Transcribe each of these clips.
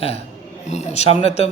হ্যাঁ সামনে তো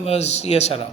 ইয়ে ছাড়াও।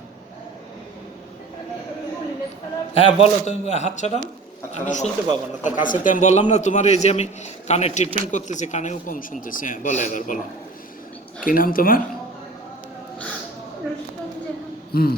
হ্যাঁ বলো তুমি হাত ছাড়াও। আমি শুনতে পাবো না। তার কাছে তো আমি বললাম না তোমার এই যে আমি কানে ট্রিটমেন্ট করতেছি কানেও কম শুনতেছি। হ্যাঁ বলো এবার বলো। কি নাম তোমার? হুম।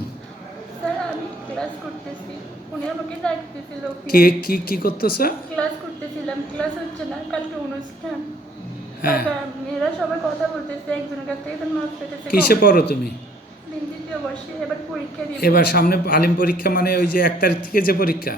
স্যার আমি ক্লাস করতেছি। উনি আমাকে ডাকতেছিল। কি কি কি করতেছো? ক্লাস করতেছিলাম। ক্লাস হচ্ছে না কালকে অনুষ্ঠান। মেয়েরা সবাই কথা বলতেছে একজনের কাছ থেকে পেতেছে কিসে পড়ো তুমি? এবার পরীক্ষা এবার সামনে আলিম পরীক্ষা মানে ওই যে এক তারিখ থেকে যে পরীক্ষা?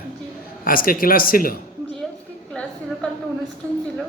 আজকে ক্লাস ছিল? জি আজকে ক্লাস ছিল কালকে অনুষ্ঠান ছিল।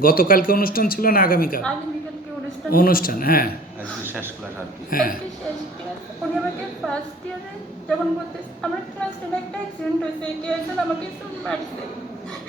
গতকালকে অনুষ্ঠান ছিল না আগামীকাল? অনুষ্ঠান অনুষ্ঠান হ্যাঁ। আজকে শেষ ক্লাস আর কি। হ্যাঁ। আজকে শেষ ক্লাস উনি আমাকে ফার্স্ট ইয়ারে যখন বলতে আমার ক্লাস একটা অ্যাক্সিডেন্ট হয়েছে কে একজন আমাকে মারছে।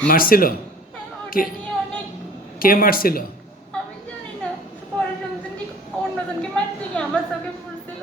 মারছিল? হ্যাঁ, কে- মারছিল? আমি জানি না পরে শুনছেন অন্যজনকে মারতে গিয়ে আমার চোখে পড়ছিল?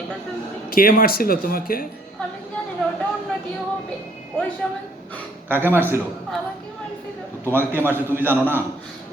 এটা শুনছি কে মারছিল তোমাকে? আমি জানি না ওটা অন্য কেউ হবে। ওই সময় কাকে মারছিল? আমাকে মারছিল। তোমাকে কে মারছে তুমি জানো না?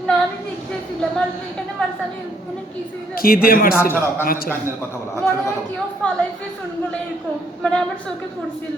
না আমি দেখতেছিলাম আর এখানে মারছে আমি ওখানে কিছুই জানি কি দিয়ে আচ্ছা, মারছিল? আচ্ছা। কানের কথা বলো কথা কেউ ফালাইছে এরকম মানে আমার চোখে পড়ছিল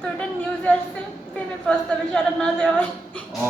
তো এটা নিউজে আসছে প্রেমে প্রস্তাবে সারা না দেওয়ায় ও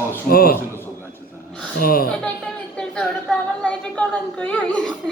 এটা একটা মিথ্যের ওটা তো আমার লাইফে কলঙ্কই হয়ে গেছে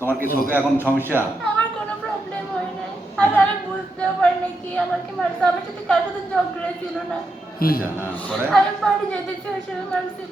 তোমার কি চোখে এখন সমস্যা? আমার কোনো প্রবলেম হয় নাই। আর আমি বুঝতেও পারি না কি আমাকে মারছে। আমার সাথে কার সাথে ঝগড়া ছিল না। আচ্ছা হ্যাঁ পরে? আমি বাড়ি যেতেছি ওই সময় মারছিল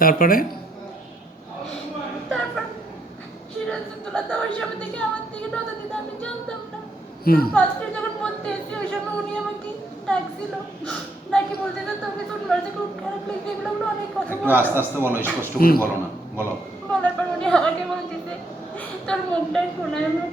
তারপরে? তারপর সিরাজুদ্দোল্লা তো ওই সময় থেকে আমার থেকে দিতে আমি জানতাম না। হুম। ফার্স্টে যখন পড়তে এসেছি ওই সময় উনি আমাকে ডাকছিল ডাকি বলতে যে তোকে খুব খারাপ লাগছে এগুলো অনেক কথা একটু আস্তে আস্তে বলো স্পষ্ট করে বলো না বলো। বলার পর উনি আমাকে বলতেছে তোর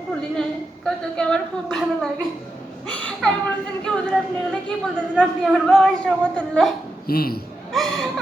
খুলি নাই তোকে আমার খুব ভালো লাগে। আমি বলছেন কি হুজুর আপনি এগুলো কি বলতেছেন? আপনি আমার বাবার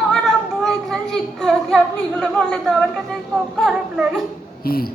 আমার আব্বু একজন শিক্ষক আপনি এগুলো বললে তো আমার কাছে খুব খারাপ লাগে। হুম।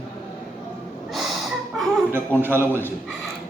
এটা কোন সালে বলছে?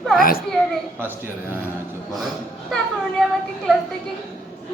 ফার্স্ট ইয়ারে ফার্স্ট ইয়ারে হ্যাঁ হ্যাঁ, আচ্ছা পরে? তারপর উনি আমাকে ক্লাস থেকে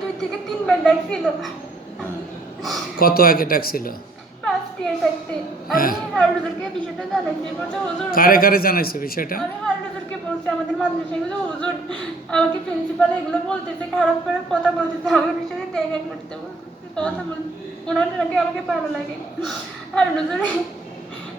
দুই থেকে তিনবার ডাকছিল। হ্যাঁ কত আগে ডাকছিল? ফার্স্ট ইয়ার থাকতে আমি হারুদুরকে বিষয়টা জানাইছি বলছে হুজুর কারে কারে জানাইছে বিষয়টা? আমি হারুদুরকে বলছি আমাদের মাদ্রাসায় বলছে হুজুর আমাকে প্রিন্সিপাল এগুলো বলতেছে খারাপ করে কথা বলতেছে আমি সাথে দেখা করতে কথা বল। ওনার নাকি আমাকে ভালো লাগে হারুদুর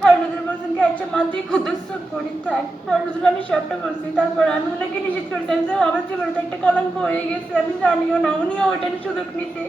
হারুদুর বলছেন কি আচ্ছা মা তুই খুদস্ত করি থাক হারুদুর আমি সবটা বলছি তারপর আমি ওনাকে নিষেধ করতাম যে আমার জীবনে তো একটা কলঙ্ক হয়ে গেছে। আমি জানিও না উনিও ওইটার সুযোগ নিতে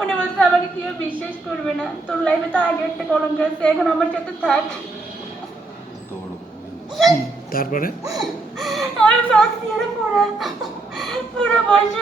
উনি বলছে আমাকে কেউ বিশ্বাস করবে না। তোর লাইফে তো আগে একটা কলঙ্ক আছে। এখন আমার সাথে থাক। তো তারপরে? আমি ফার্স্ট ইয়ারে পড়া পুরো বয়সে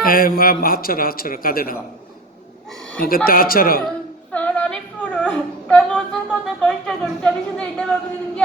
হাত ছাড়ো কাঁদে না। মুখে তো হাত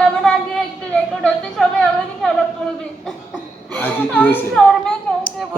আমার আগে একটা রেকর্ড আছে সবাই আমাকে খারাপ বলবে।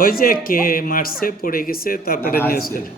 ওই যে কে মারছে পড়ে গেছে তারপরে নিউজ। করে।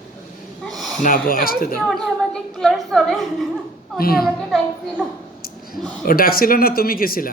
না। বো আসতে দাও। ও ডাকছিল না তুমি গেছিলা?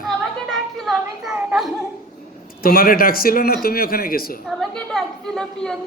তোমারে ডাকছিল না তুমি ওখানে গেছো? আমাকে ডাকছিল পিয়ন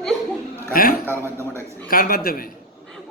হ্যাঁ? কার মাধ্যমে ডাকছে কার মাধ্যমে?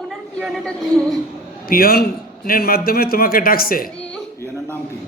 ওনার পিয়ন এটা দিয়ে। পিয়নের মাধ্যমে তোমাকে ডাকছে? নাম কি?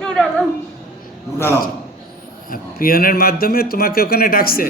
নূর আলম নুর আলম পিয়নের মাধ্যমে তোমাকে ওখানে ডাকছে।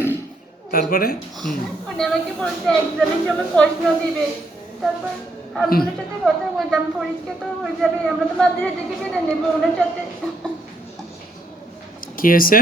তারপরে? হুম। উনি আমাকে বলছে এক্সামের সময় প্রশ্ন দিবে। তারপর আমি সাথে কথা বললাম পরীক্ষা তো হয়ে যাবে আমরা তো মাদ্রাসা থেকে জেনে নেব ওনার সাথে। কি হয়েছে?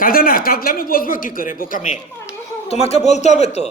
কাঁদে না কাঁদলে আমি বলব কি করে বোকা মেয়ে? তোমাকে বলতে হবে তো।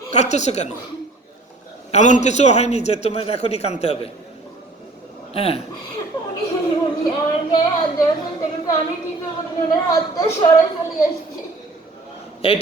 কাঁদতেছো কেন? এমন কিছু হয়নি যে তোমার এখনই কাঁদতে হবে। হ্যাঁ। সরে এই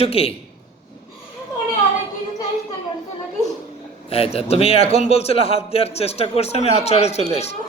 তুমি এখন বলছিলে হাত দেওয়ার চেষ্টা করছে, আমি হাত ছড়ে চলে এসেছি।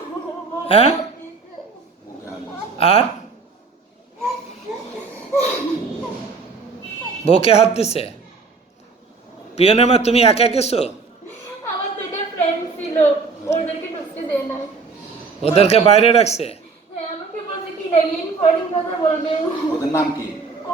হ্যাঁ? আর? বউকে হাত দিছে? পিয়নের মা, তুমি একা গেছো? আমার দুটো ফ্রেন্ড ছিল, ওদেরকে ঢুকতে দেয় না ওদেরকে বাইরে রাখছে? ওদের নাম কি?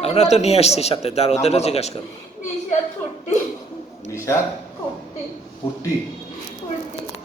আমরা তো নিয়ে আসছি সাথে যার ওদেরও জিজ্ঞাসা করব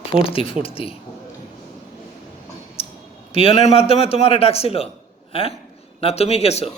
ফুর্তি ফুর্তি। পিয়নের মাধ্যমে তোমারে ডাকছিল হ্যাঁ? না তুমি গেছো?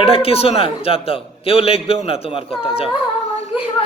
এটা কিছু না যা দাও। কেউ লিখবেও না তোমার কথা যাও।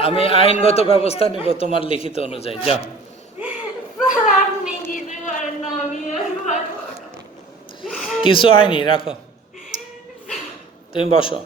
আমি আইনগত ব্যবস্থা নিব তোমার লিখিত অনুযায়ী যাও। কিছু হয়নি রাখো। তুমি বসো।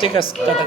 ঠিক আছে কথা